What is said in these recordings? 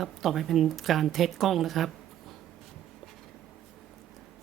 ครับ ต่อไปเป็นการเทสกล้องนะครับ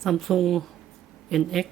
Samsung NX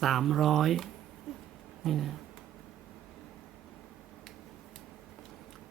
300 นี่นะ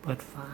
เปิดฝา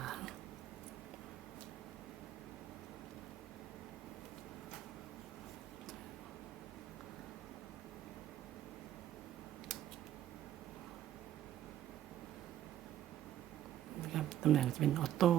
นะครับตำแหน่งจะเป็นออโต้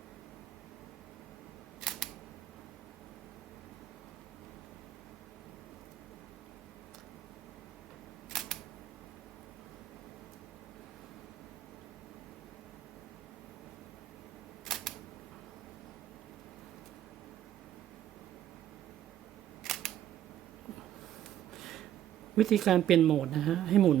วิธีการเปลี่ยนโหมดนะฮะให้หมุน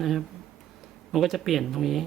นะครับ มันก็จะเปลี่ยนตรงนี้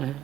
นะฮะ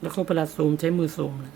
แล้วก็เวลาซูมใช้มือซูมนะ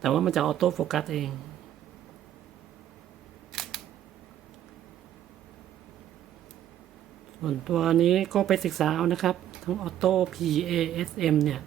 แต่ว่ามันจะออโต้โฟกัสเองส่วนตัวนี้ก็ไปศึกษาเอานะครับ ทั้งออโต้ PASM เนี่ย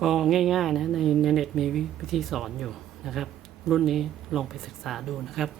ก็ง่ายๆนะในในเน็ตมีวิธีสอนอยู่ นะครับ รุ่นนี้ลองไปศึกษาดูนะครับ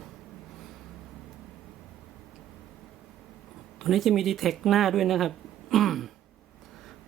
ตัวนี้จะมีดีเทคหน้าด้วยนะครับ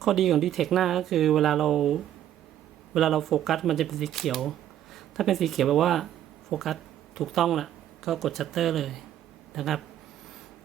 ข้อดีของดีเทคหน้าก็คือเวลาเรา เวลาเราโฟกัสมันจะเป็นสีเขียว ถ้าเป็นสีเขียวแปลว่าโฟกัสถูกต้องละก็กดชัตเตอร์เลยนะครับ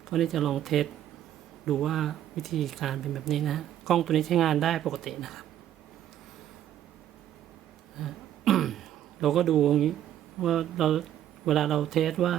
ก็นี้จะลองเทสดูว่าวิธีการเป็นแบบนี้นะ กล้องตัวนี้ใช้งานได้ปกตินะครับ เราก็ดูอย่างนี้ว่าเราเวลาเราเทสว่า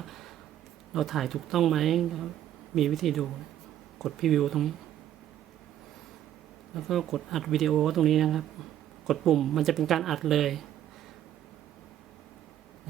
เราถ่ายถูกต้องไหมเรามีวิธีดู กดพรีวิวตรงนี้ แล้วก็กดอัดวิดีโอตรงนี้นะครับ กดปุ่มมันจะเป็นการอัดเลย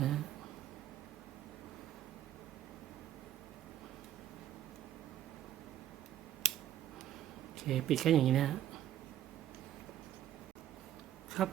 นะโอเค ปิดแค่อย่างนี้นะฮะครับ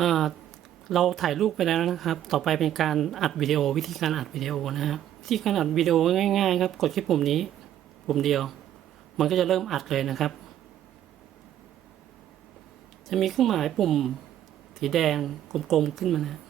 อ่า เราถ่ายรูปไปแล้วนะครับ ต่อไปเป็นการอัดวิดีโอวิธีการอัดวิดีโอนะครับวิธีการอัดวิดีโอง่าย ๆ ครับ กดที่ปุ่มนี้ ปุ่มเดียว มันก็จะเริ่มอัดเลยนะครับ จะมีเครื่องหมายปุ่มสีแดงกลมๆขึ้นมานะ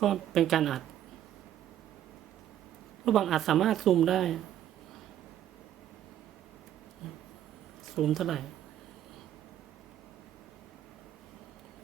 ก็เป็นการอัด ระหว่างอัดสามารถซูมได้ ซูมเท่าไหร่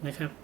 นะครับ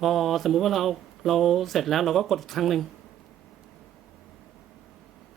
พอสมมุติว่าเราเราเสร็จแล้วเราก็กดอีกครั้งหนึ่ง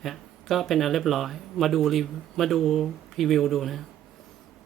นะก็เป็นอันเรียบร้อย มาดูรีมาดูพรีวิวดูนะ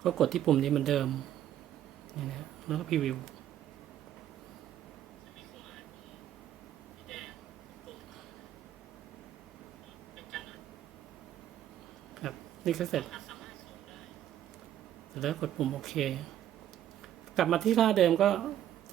ก็กดที่ปุ่มนี้เหมือนเดิมนี่นะแล้วก็พรีวิวครับนี่ก็เสร็จเสร็จแล้วกดปุ่มโอเค กลับมาที่หน้าเดิมก็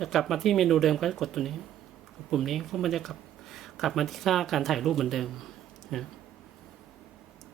จะกลับมาที่เมนูเดิมก็กดตัวนี้ปุ่มนี้ก็มันจะกลับกลับมาที่ค่าการถ่ายรูปเหมือนเดิมนะ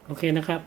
โอเคนะครับ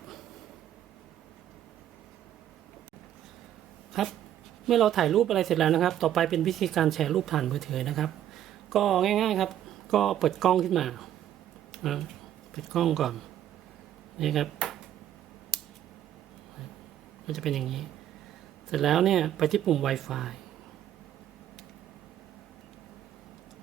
ครับเมื่อเราถ่ายรูปอะไรเสร็จแล้วนะครับ ต่อไปเป็นวิธีการแชร์รูปผ่านมือถือนะครับ ก็ง่าย ๆครับ ก็เปิดกล้องขึ้นมาอ่าเปิดกล้องก่อนนี่ครับก็จะเป็นอย่างนี้ เสร็จแล้วเนี่ยไปที่ปุ่ม Wi-Fi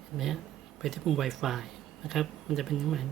เห็ นไหมฮะไปที่ปุ่ม Wi-Fi นะครับ มันจะเป็นเหมือน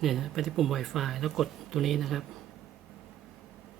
เนี่ยนะไปที่ปุ่ม Wi-Fi แล้วกดตัวนี้นะครับ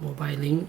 Mobile Link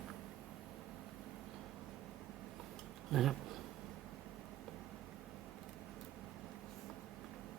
นะครับ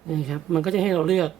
นี่ครับ มันก็จะให้เราเลือก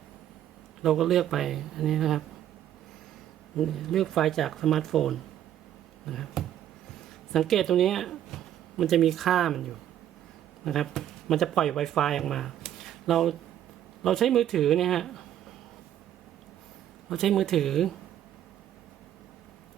เราก็เลือกไป อันนี้นะครับ เลือกไฟล์จากสมาร์ทโฟนนะครับ สังเกตตรงนี้ มันจะมีค่ามันอยู่นะครับ มันจะปล่อย Wi-Fi ออกมา เราเราใช้มือถือเนี่ยฮะ เราใช้มือถือ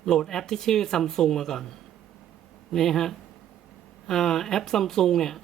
โหลดแอปที่ชื่อ Samsung มาก่อน นี่ฮะอแอป Samsung เนี่ย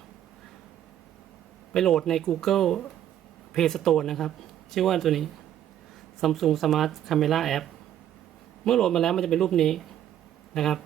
ไปโหลดใน Google Play Store นะครับ ชื่อว่าตัวนี้ Samsung Smart Camera App เมื่อโหลดมาแล้วมันจะเป็นรูปนี้นะครับ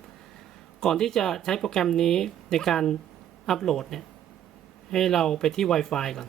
ก่อนที่จะใช้โปรแกรมนี้ในการอัปโหลดเนี่ย ให้เราไปที่ Wi-Fi ก่อน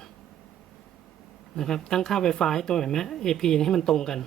นะครับ ตั้งค่า Wi-Fi ตัวเห็นไหม AP นี่ให้มันตรงกัน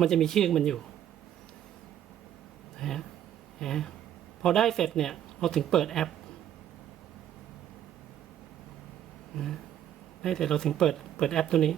มันจะมีชื่อมันอยู่นะฮะนะพอได้เสร็จเนี่ย เราถึงเปิดแอปนะได้เสร็จเราถึงเปิดเปิดแอปตัวนี้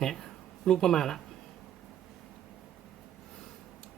เนี่ย รูปก็มาละ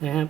นะครับ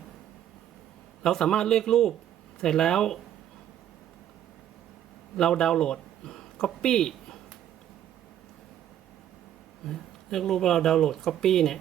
เราสามารถเลือกรูปเสร็จแล้ว เราดาวน์โหลด Copy เลือกรูปเราดาวน์โหลด Copy เนี่ย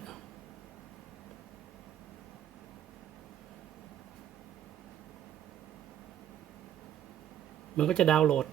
มันก็จะดาวน์โหลด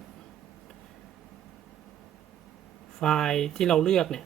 ไฟล์ที่เราเลือกเนี่ย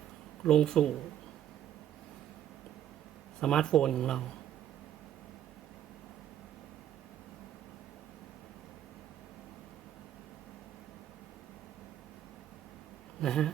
ลงสู่ สมาร์ทโฟนของเรา นะฮะ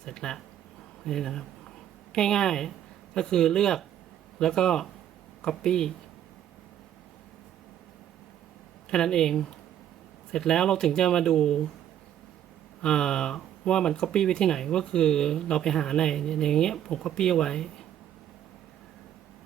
เสร็จแล้วนี่นะครับ ง่ายๆ ก็คือเลือกแล้วก็ Copy แค่นั้นเอง เสร็จแล้วเราถึงจะมาดูาว่ามัน Copy ไว้ที่ไหน ก็คือเราไปหาในอย่างเงี้ยผม Copy เอาไว้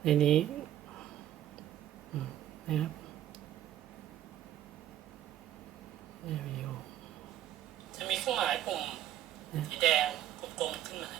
ในนี้นะครับในวิดีโอจะมีเครื่องหมายปุ่ม สีแดงกลมๆขึ้นมา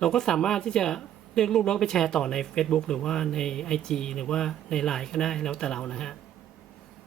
เราก็สามารถที่จะเลือกรูปแล้วไปแชร์ต่อใน Facebook หรือว่าใน IG หรือว่าใน Line ก็ได้แล้วแต่เรานะฮะ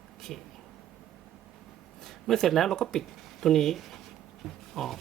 โอเคเมื่อเสร็จแล้วเราก็ปิดตัวนี้ออก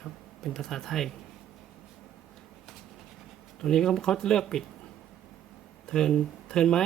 ครับเป็นภาษาไทย ตัวนี้เขาจะเลือกปิด เทินเทินไหม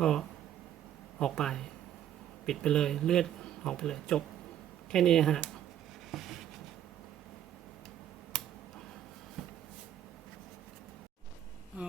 ก็ออกไป ปิดไปเลยเลือดออกไปเลยจบ แค่นี้ฮะ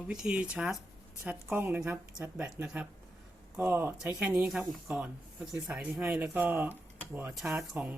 วิธีชาร์จชาร์จกล้องนะครับชาร์จแบตนะครับ ก็ใช้แค่นี้ครับอุปกรณ์ก็คือสายที่ให้แล้วก็หัวชาร์จของ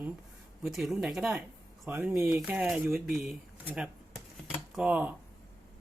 มือถือรุ่นไหนก็ได้ ขอให้มันมีแค่ USB นะครับ ก็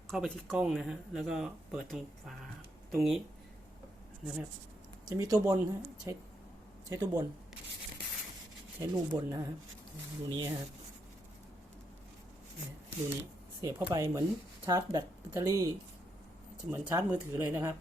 เข้าไปที่กล้องนะฮะแล้วก็เปิดตรงฝาตรงนี้ นะครับ จะมีตัวบนฮะใช้ใช้ตัวบน ใช้รูบนนะครับรูนี้ครับรูนี้เสียบเข้าไปเหมือนชาร์จแบตแบตเตอรี่ จะเหมือนชาร์จมือถือเลยนะครับ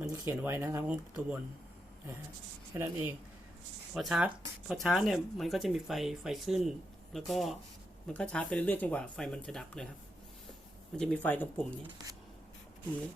มันจะเขียนไว้นะครับตัวบนนะฮะแค่นั้นเอง พอชาร์จพอชาร์จเนี่ยมันก็จะมีไฟไฟขึ้น แล้วก็มันก็ชาร์จไปเรื่อยๆจนกว่าไฟมันจะดับนะครับ มันจะมีไฟตรงปุ่มนี้ปุ่มนี้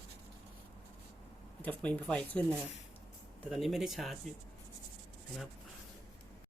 จะมีไฟขึ้นนะแต่ตอนนี้ไม่ได้ชาร์จอยู่นะครับ